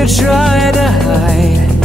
you try to hide.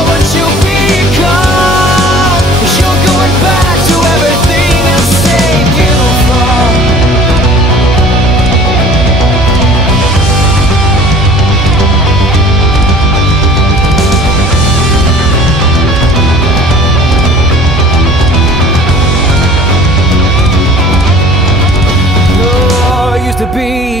to be.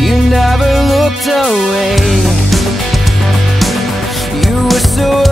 You never looked away. You were so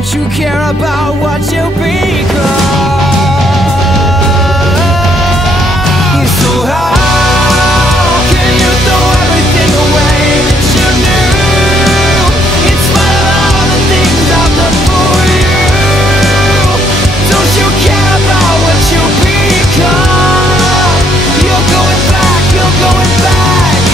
Don't you care about what you become?